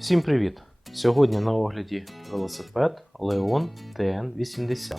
Всім привіт! Сьогодні на огляді велосипед Leon TN80.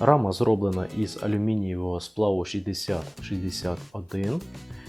Рама зроблена із алюмінієвого сплаву 6061.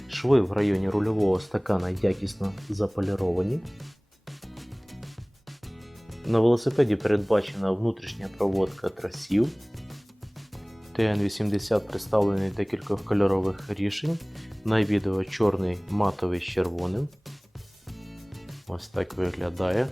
Шви в районі рульового стакана якісно заполіровані. На велосипеді передбачена внутрішня проводка трасів. TN80 представлений декількох кольорових рішень. На відео чорний матовий з червоним. Ось так виглядає.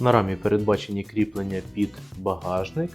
На рамі передбачені кріплення під багажник.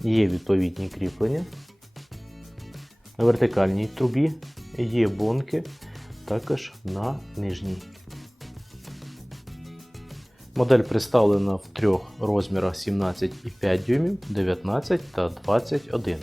Є відповідні кріплення. На вертикальній трубі є бонки, також на нижній. Модель представлена в трьох розмірах 17,5 дюймів, 19 та 21.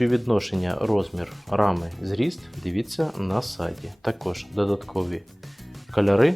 Співвідношення розмір рами зріст дивіться на сайті. Також додаткові кольори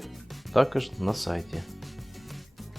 також на сайті.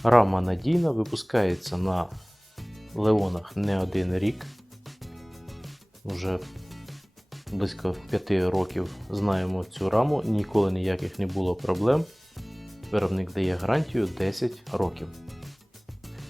Рама надійна випускається на Леонах не один рік. Уже близько 5 років знаємо цю раму, ніколи ніяких не було проблем. Виробник дає гарантію 10 років.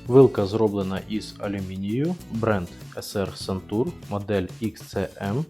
Вилка зроблена із алюмінію, бренд SR Santur, модель XCM.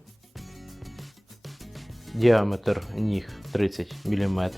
Діаметр ніг 30 мм.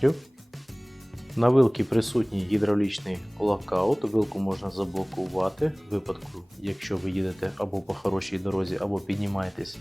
На вилці присутній гідравлічний локаут. Вилку можна заблокувати в випадку, якщо ви їдете або по хорошій дорозі, або піднімаєтесь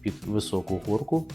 під високу горку.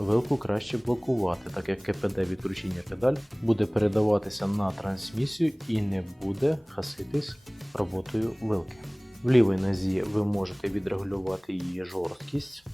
Вилку краще блокувати, так як КПД відкручення педаль буде передаватися на трансмісію і не буде хаситись роботою вилки. В лівій нозі ви можете відрегулювати її жорсткість.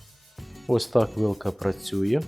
Ось так вилка працює.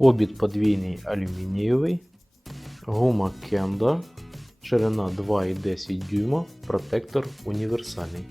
Обід подвійний алюмінієвий, гума Кенда, ширина 2,10 дюйма, протектор універсальний.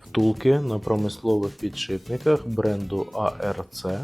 Втулки на промислових підшипниках бренду ARC.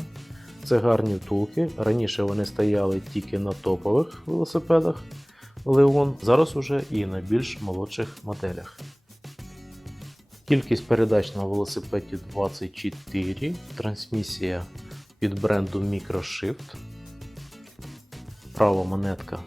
Це гарні втулки. Раніше вони стояли тільки на топових велосипедах Leon, зараз уже і на більш молодших моделях. Кількість передач на велосипеді 24, трансмісія від бренду Microshift. Права монетка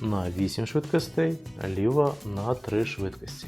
на 8 швидкостей, ліва на 3 швидкості.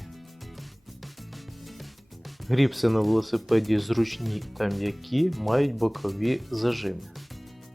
Гріпси на велосипеді зручні та м'які, мають бокові зажими.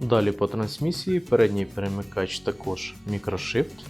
Далі по трансмісії передній перемикач також Microshift.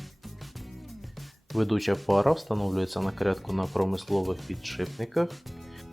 Ведуча пара встановлюється на каретку на промислових підшипниках.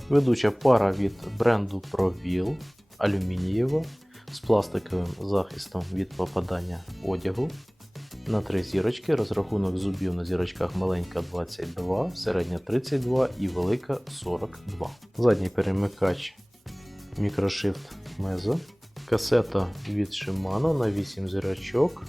Ведуча пара від бренду ProWheel алюмінієва з пластиковим захистом від попадання одягу. На три зірочки розрахунок зубів на зірочках маленька 22, середня 32 і велика 42. Задній перемикач Microshift Mezzo. Касета від Shimano на 8 зірочок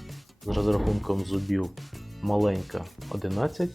з розрахунком зубів маленька 11,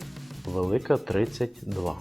велика 32.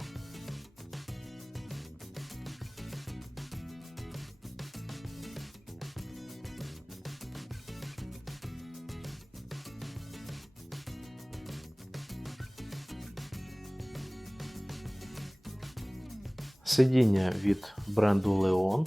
Сидіння від бренду Leon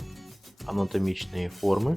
анатомічної форми.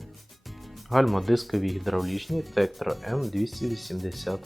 Гальма дискові гідравлічні Tektro M285.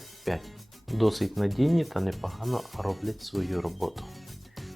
Досить надійні та непогано роблять свою роботу.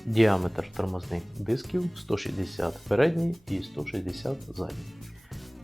Діаметр тормозних дисків 160 передній і 160 задній.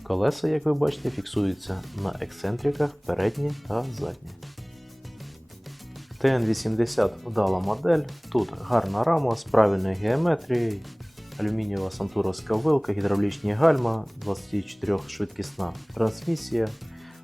Колеса, як ви бачите, фіксуються на ексцентриках передні та задні. TN80 вдала модель. Тут гарна рама з правильною геометрією, алюмінієва сантуровська вилка, гідравлічні гальма, 24 швидкісна трансмісія.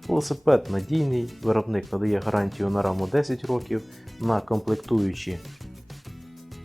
Велосипед надійний, виробник надає гарантію на раму 10 років, на комплектуючі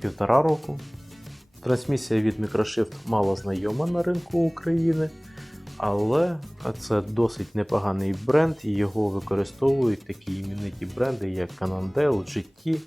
1,5 року. Трансмісія від Microshift мало знайома на ринку України, але це досить непоганий бренд, і його використовують такі імениті бренди, як Cannondale, GT.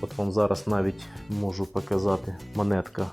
От вам зараз навіть можу показати монетка,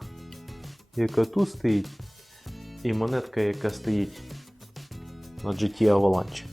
яка тут стоїть, і монетка, яка стоїть на GT Avalanche.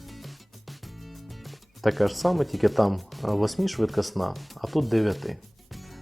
Така ж сама, тільки там 8 швидкосна, а тут 9.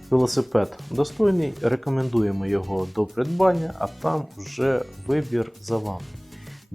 Велосипед достойний, рекомендуємо його до придбання, а там вже вибір за вами.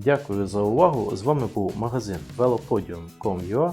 Дякую за увагу! З вами був магазин velopodium.com.ua.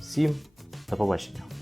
Всім до побачення!